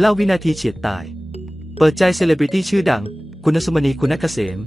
เล่าวินาทีเฉียดตาย เปิดใจเซเลบริตี้ชื่อดัง คุณสมณีคุณเกษม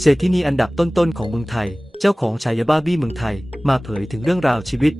เศรษฐินีอันดับต้นๆของเมืองไทย เจ้าของฉายาบ้าบี้เมืองไทย มาเผยถึงเรื่องราวชีวิต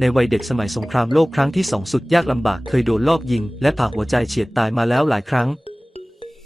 ในวัยเด็กสมัยสงครามโลกครั้งที่สองสุดยากลำบากเคยโดนลอบยิง และผ่าหัวใจเฉียดตายมาแล้วหลายครั้ง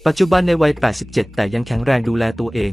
ปัจจุบันในวัย 87 แต่ยังแข็งแรงดูแลตัวเอง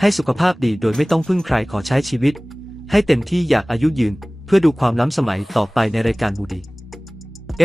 ให้สุขภาพดีโดยไม่ต้องพึ่งใครขอใช้ชีวิต ให้เต็มที่อยากอายุยืน เพื่อดูความล้ำสมัยต่อไปในรายการบูดี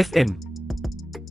FM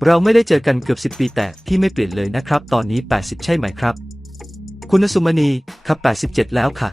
เราไม่ได้เจอกันเกือบ 10 ปีแต่พี่ไม่เปลี่ยนเลยนะครับ ตอนนี้ 80 ใช่ไหมครับ คุณสุมณีครับ 87 แล้วค่ะ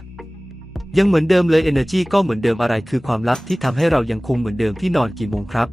ยังเหมือนเดิมเลย Energy ก็เหมือนเดิมอะไรคือความลับที่ทำให้เรายังคงเหมือนเดิมที่นอนกี่โมงครับ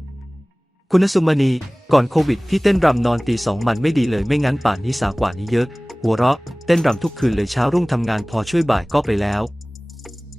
คุณสุมณีก่อนโควิดพี่เต้นรำนอนตีสองมันไม่ดีเลยไม่งั้นป่านนี้สาวกว่านี้เยอะ หัวเราะเต้นรำทุกคืนเลยเช้ารุ่งทำงานพอช่วยบ่ายก็ไปแล้ว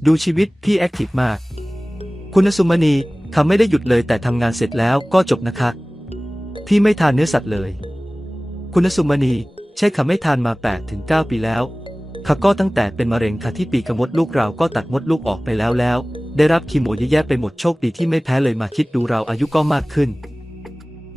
ดูชีวิตพี่แอคทีฟมาก คุณสุมณีคำไม่ได้หยุดเลยแต่ทำงานเสร็จแล้วก็จบนะคะ พี่ไม่ทานเนื้อสัตว์เลย คุณสุมณีใช่ค่ะไม่ทานมา8ถึง9ปีแล้วค่ะก็ตั้งแต่เป็นมะเร็งค่ะที่ปีกมดลูกเราก็ตัดมดลูกออกไปแล้วแล้ว ได้รับคีโมเยอะแยะไปหมดโชคดีที่ไม่แพ้เลยมาคิดดูเราอายุก็มากขึ้น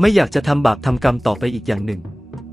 ไม่อยากจะทำบาปทำกรรมต่อไปอีกอย่างหนึ่ง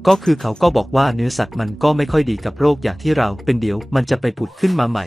ก็คือเขาก็บอกว่าเนื้อสัตว์มันก็ไม่ค่อยดีกับโรคอย่างที่เราเป็นเดี๋ยวมันจะไปผุดขึ้นมาใหม่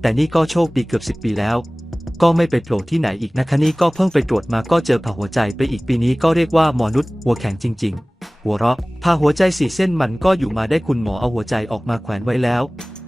แต่นี่ก็โชคดีเกือบสิบปีแล้ว ก็ไม่ไปโผล่ที่ไหนอีกนะคะนี่ก็เพิ่งไปตรวจมาก็เจอผ่าหัวใจไปอีกปีนี้ก็เรียกว่าหมอนุษย์หัวแข็งจริง ๆ หัวเราะผ่าหัวใจสี่เส้นมันก็อยู่มาได้คุณหมอเอาหัวใจออกมาแขวนไว้แล้ว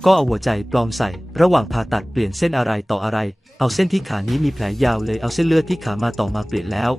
ก็เอาหัวใจปลอมใส่ ระหว่างผ่าตัดเปลี่ยนเส้นอะไรต่ออะไร เอาเส้นที่ขานี้มีแผลยาวเลยเอาเส้นเลือดที่ขามาต่อมาเปลี่ยนแล้ว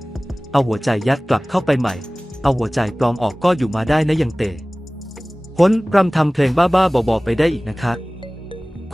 เอาหัวใจยัดกลับเข้าไปใหม่ เอาหัวใจปลอมออกก็อยู่มาได้นะยังเตะพ้นรำทำเพลงบ้าๆบอๆไปได้อีกนะคะ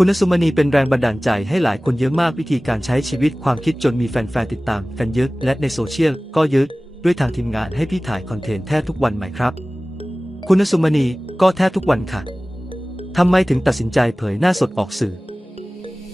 คุณสุมณีเป็นแรงบันดาลใจให้หลายคนเยอะมากวิธีการใช้ชีวิตความคิดจนมีแฟนๆติดตามกันเยอะ และในโซเชียลก็เยอะ ด้วยทางทีมงานให้พี่ถ่ายคอนเทนต์แทบทุกวันไหมครับ คุณสุมณีก็แทบทุกวันค่ะทำไมถึงตัดสินใจเผยหน้าสดออกสื่อ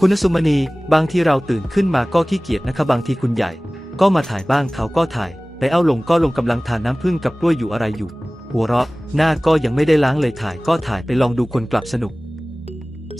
คุณสุมณีบางทีเราตื่นขึ้นมาก็ขี้เกียจนะคะบางทีคุณใหญ่ ก็มาถ่ายบ้างเขาก็ถ่าย ไปเอาลงก็ลงกำลังทานน้ำผึ้งกับกล้วยอยู่อะไรอยู่ หัวเราะหน้าก็ยังไม่ได้ล้างเลยถ่ายก็ถ่ายไปลองดูคนกลับสนุก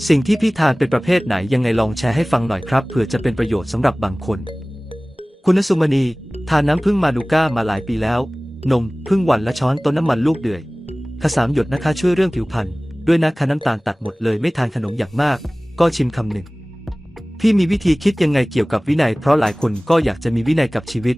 สิ่งที่พี่ทานเป็นประเภทไหนยังไงลองแชร์ให้ฟังหน่อยครับเผื่อจะเป็นประโยชน์สำหรับบางคน คุณสุมณี ทานน้ำผึ้งมาดูก้ามาหลายปีแล้ว นมผึ้งวันละช้อนต้นน้ำมันลูกเดือยขสามหยดนะคะช่วยเรื่องผิวพรรณด้วยนะคะน้ำตาลตัดหมดเลยไม่ทานขนมอย่างมาก ก็ชิมคำหนึ่ง พี่มีวิธีคิดยังไงเกี่ยวกับวินัย เพราะหลายคนก็อยากจะมีวินัยกับชีวิต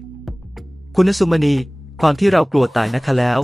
คุณสุมณี ความที่เรากลัวตายนะคะแล้ว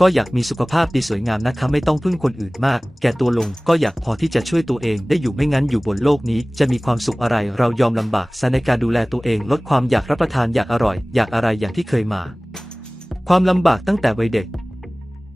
ก็อยากมีสุขภาพดีสวยงามนะคะไม่ต้องพึ่งคนอื่นมาก แก่ตัวลงก็อยากพอที่จะช่วยตัวเองได้อยู่ไม่งั้นอยู่บนโลกนี้ จะมีความสุขอะไรเรายอมลำบากซะในการดูแลตัวเอง ลดความอยากรับประทานอยากอร่อย อยากอะไรอย่างที่เคยมา ความลำบากตั้งแต่วัยเด็ก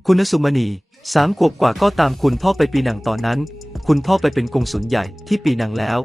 คุณสุมณีสามขวบกว่าก็ตามคุณพ่อไปปีนังตอนนั้น คุณพ่อไปเป็นกงสุลใหญ่ที่ปีนังแล้ว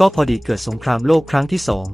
ก็พอดีเกิดสงครามโลกครั้งที่สอง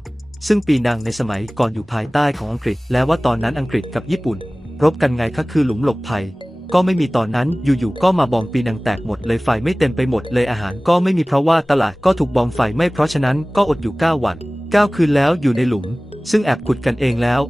ซึ่งปีนังในสมัยก่อนอยู่ภายใต้ของอังกฤษ และว่าตอนนั้นอังกฤษกับญี่ปุ่น รบกันไงคะคือหลุมหลบภัย ก็ไม่มีตอนนั้นอยู่ๆก็มาบอมปีนังแตกหมดเลยไฟไม่เต็มไปหมดเลยอาหารก็ไม่มีเพราะว่าตลาดก็ถูกบอมไฟไม่เพราะฉะนั้นก็อดอยู่ 9 วัน 9 คืนแล้วอยู่ในหลุม ซึ่งแอบขุดกันเองแล้ว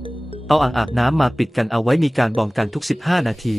เอาอ่างอาบน้ำมาปิดกันเอาไว้มีการบอมกันทุก 15 นาที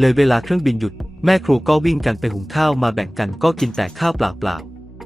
เลยเวลาเครื่องบินหยุด แม่ครูก็วิ่งกันไปหุงข้าวมาแบ่งกันก็กินแต่ข้าวเปล่า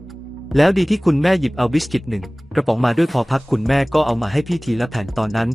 ๆแล้วดีที่คุณแม่หยิบเอาบิสกิตหนึ่งกระป๋องมาด้วยพอพักคุณแม่ก็เอามาให้พี่ทีละแผ่นตอนนั้น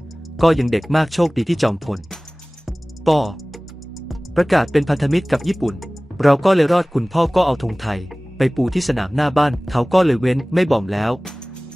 ก็ยังเด็กมากโชคดีที่จอมพล ปอประกาศเป็นพันธมิตรกับญี่ปุ่น เราก็เลยรอดคุณพ่อก็เอาธงไทย ไปปูที่สนามหน้าบ้านเขาก็เลยเว้นไม่บอมแล้ว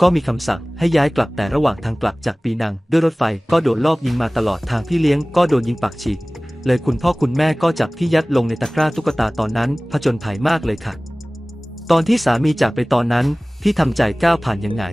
ก็มีคำสั่งให้ย้ายกลับแต่ระหว่างทางกลับจากปีนัง ด้วยรถไฟก็โดนลอบยิงมาตลอดทางพี่เลี้ยงก็โดนยิงปากฉีกเลยคุณพ่อคุณแม่ก็จับพี่ยัดลงในตะกร้าตุ๊กตาตอนนั้นผจญภัยมากเลยค่ะ ตอนที่สามีจากไปตอนนั้นพี่ทำใจก้าวผ่านยังไง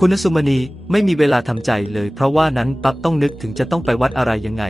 คุณสุมณีไม่มีเวลาทำใจเลยเพราะว่านั้นปั๊บต้องนึกถึงจะต้องไปวัดอะไรยังไง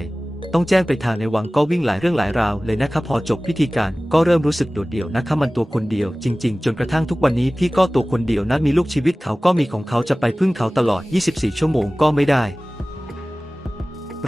ต้องแจ้งไปทางในวังก็วิ่งหลายเรื่องหลายราวเลยนะคะพอจบพิธีการก็เริ่มรู้สึกโดดเดี่ยวนะคะมันตัวคนเดียว จริง ๆ จนกระทั่งทุกวันนี้พี่ก็ตัวคนเดียวนะมีลูกชีวิตเขาก็มีของเขาจะไปพึ่งเขาตลอด 24 ชั่วโมงก็ไม่ได้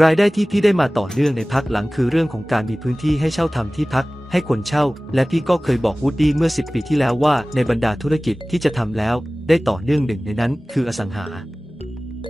รายได้ที่พี่ได้มาต่อเนื่องในพักหลังคือเรื่องของการมีพื้นที่ให้เช่าทำที่พัก ให้คนเช่า และพี่ก็เคยบอกวูดดี้เมื่อ 10 ปีที่แล้วว่า ในบรรดาธุรกิจที่จะทำแล้ว ได้ต่อเนื่องหนึ่งในนั้น คืออสังหา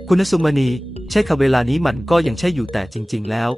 คุณสุมณีใช่ค่ะเวลานี้มันก็ยังใช่อยู่แต่จริง ๆ แล้ว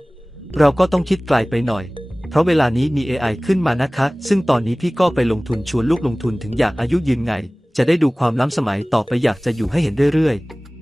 เราก็ต้องคิดไกลไปหน่อย เพราะเวลานี้มี AI ขึ้นมานะคะ ซึ่งตอนนี้พี่ก็ไปลงทุนชวนลูกลงทุนถึงอยากอายุยืนไง จะได้ดูความล้ำสมัยต่อไปอยากจะอยู่ให้เห็นเรื่อย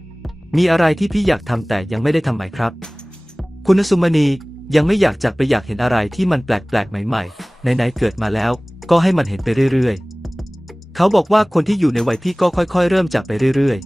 ๆ มีอะไรที่พี่อยากทำแต่ยังไม่ได้ทำไหมครับ คุณสุมณียังไม่อยากจากไปอยากเห็นอะไรที่มันแปลกๆใหม่ๆไหนๆเกิดมาแล้ว ก็ให้มันเห็นไปเรื่อยๆ เขาบอกว่าคนที่อยู่ในวัยพี่ก็ค่อยๆ เริ่มจากไปเรื่อย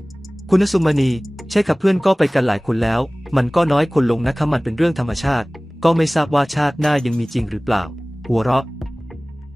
ๆ คุณสุมณีใช่ครับเพื่อนก็ไปกันหลายคนแล้ว มันก็น้อยคนลงนะคะมันเป็นเรื่องธรรมชาติ ก็ไม่ทราบว่าชาติหน้ายังมีจริงหรือเปล่า หัวเราะ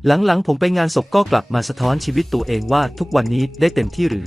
หลังๆ ผมไปงานศพก็กลับมาสะท้อนชีวิตตัวเองว่าทุกวันนี้ได้เต็มที่หรือ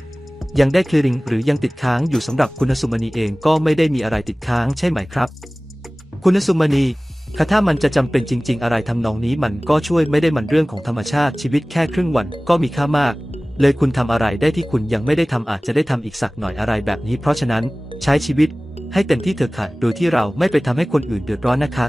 ยังได้คลีริงหรือยังติดค้างอยู่สำหรับคุณสุมณีเองก็ไม่ได้มีอะไรติดค้างใช่ไหมครับ คุณสุมณีค่ะถ้ามันจะจำเป็นจริง ๆ อะไรทำนองนี้มันก็ช่วยไม่ได้มันเรื่องของธรรมชาติชีวิตแค่ครึ่งวันก็มีค่ามาก เลยคุณทำอะไรได้ที่คุณยังไม่ได้ทำอาจจะได้ทำอีกสักหน่อยอะไรแบบนี้ เพราะฉะนั้นใช้ชีวิต ให้เต็มที่เถอะค่ะ โดยที่เราไม่ไปทำให้คนอื่นเดือดร้อนนะคะ